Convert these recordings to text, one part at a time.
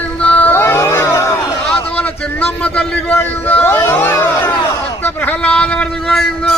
గోయిందో ఆదవల చిన్నమ్మ తల్లి గోయిందో భక్త ప్రహ్లాదవరది గోయిందో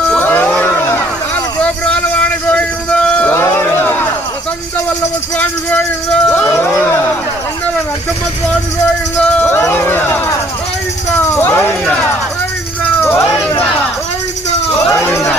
నాలుగు గోపురాల వాడ గోయిందో వసంత వల్లభ స్వామి గోయిందో కొండల నరసింహ స్వామి గోయిందో గోయిందో గోయిందో గోయిందో గోయిందో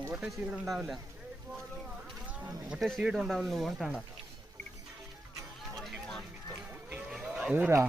ఒకటే సీడ్ ఉండాలి ఒకటే సీడ్ ఉండాలి నువ్వు అంటాడా ఎవరా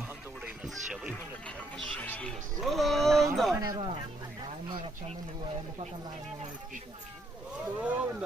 గోవింద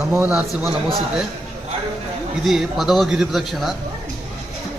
నమో నరసింహ నమోసితే ఇది పదవ గిరి ప్రదక్షిణ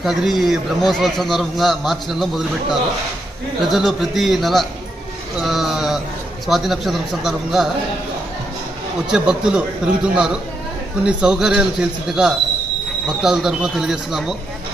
కదిరి బ్రహ్మోత్సవాల సందర్భంగా మార్చి నెలలో మొదలుపెట్టారు. ప్రజలు ప్రతి నెల స్వాతి నక్షత్రం సందర్భంగా వచ్చే భక్తులు పెరుగుతున్నారు. కొన్ని సౌకర్యాలు చేసిందిగా భక్తాల తరఫున తెలియజేస్తున్నాము.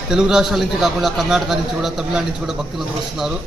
తెలుగు రాష్ట్రాల నుంచి కాకుండా కర్ణాటక నుంచి కూడా తమిళనాడు నుంచి కూడా భక్తులందరూ వస్తున్నారు.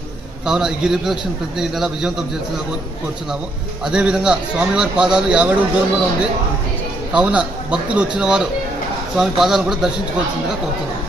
కావున ఈ గిరి ప్రదక్షిణ ప్రతి నెల విజయవంతం చేయాల్సిందిగా కోరుచున్నాము. అదేవిధంగా స్వామివారి పాదాలు యాభై అడుగుల దూరంలో ఉంది. కావున భక్తులు వచ్చిన వారు స్వామి పాదాలను కూడా దర్శించుకోవాల్సిందిగా కోరుతున్నాము.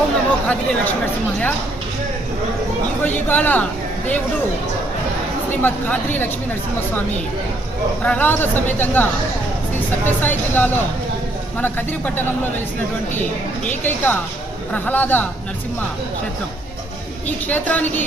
ఓం నమో ఖాదిరి లక్ష్మీ నరసింహయ్య. యుగ యుగాల దేవుడు శ్రీమద్ కాద్రి లక్ష్మీ నరసింహస్వామి ప్రహ్లాద సమేతంగా శ్రీ సత్యసాయి జిల్లాలో మన కదిరి పట్టణంలో వెలిసినటువంటి ఏకైక ప్రహ్లాద నరసింహ క్షేత్రం. ఈ క్షేత్రానికి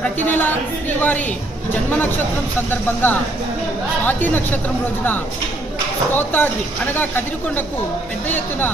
ప్రతి నెల శ్రీవారి జన్మ నక్షత్రం సందర్భంగా స్వాతి నక్షత్రం రోజున స్తోత్రాద్రి అనగా కదిరికొండకు పెద్ద ఎత్తున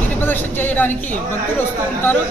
గిరిప్రదక్షిణ చేయడానికి భక్తులు వస్తూ ఉంటారు.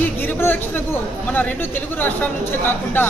ఈ గిరిప్రదక్షిణకు మన రెండు తెలుగు రాష్ట్రాల నుంచే కాకుండా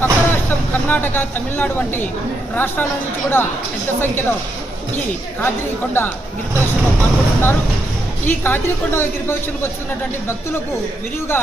పక్క రాష్ట్రం కర్ణాటక తమిళనాడు వంటి రాష్ట్రాల నుంచి కూడా పెద్ద సంఖ్యలో ఈ కాదిరికొండ గిరిప్రదక్షిణలో పాల్గొంటున్నారు. ఈ కాదిరికొండ గిరిపక్షులకు వచ్చినటువంటి వస్తున్నటువంటి భక్తులకు విరివిగా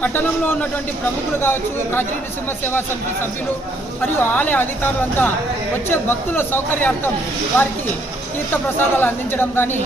పట్టణంలో ఉన్నటువంటి ప్రముఖులు కావచ్చు కాద్రి నృసింహ సేవా సమితి సభ్యులు మరియు ఆలయ అధికారులంతా వచ్చే భక్తుల సౌకర్యార్థం వారికి తీర్థ ప్రసాదాలు అందించడం కానీ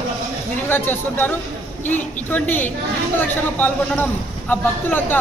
విరివిగా చేస్తుంటారు. ఈ ఇటువంటి ప్రదక్షిణ పాల్గొనడం ఆ భక్తులంతా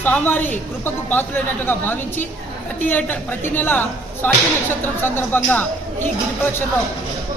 స్వామివారి కృపకు పాత్రులైనట్టుగా భావించి ప్రతి ఏటా ప్రతి నెల స్వాతి నక్షత్రం సందర్భంగా ఈ గిరి ప్రదక్షిణలో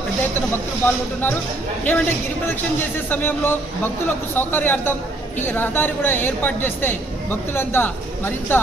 పెద్ద ఎత్తున భక్తులు పాల్గొంటున్నారు. ఏమంటే గిరి ప్రదక్షిణ చేసే సమయంలో భక్తులకు సౌకర్యార్థం ఈ రహదారి కూడా ఏర్పాటు చేస్తే భక్తులంతా మరింత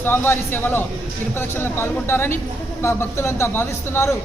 స్వామివారి సేవలో గిరి ప్రదక్షిణలో పాల్గొంటారని మా భక్తులంతా భావిస్తున్నారు.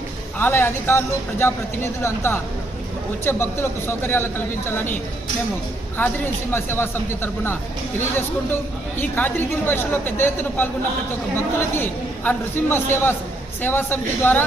ఆలయ అధికారులు ప్రజాప్రతినిధులు అంతా వచ్చే భక్తులకు సౌకర్యాలు కల్పించాలని మేము కాదిరి నరసింహ సేవా సమితి తరఫున తెలియజేసుకుంటూ ఈ కాదిరిగిరి గిరి పెద్ద ఎత్తున పాల్గొన్న ప్రతి ఒక్క భక్తులకి ఆ నృసింహ సేవా సేవా సమితి ద్వారా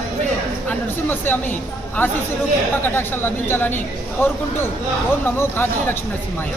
ఆ నృసింహస్వామి ఆశీస్సులు కృప కటాక్షాలు లభించాలని కోరుకుంటూ ఓం నమో కాదిరి లక్ష్మీ నరసింహాయ.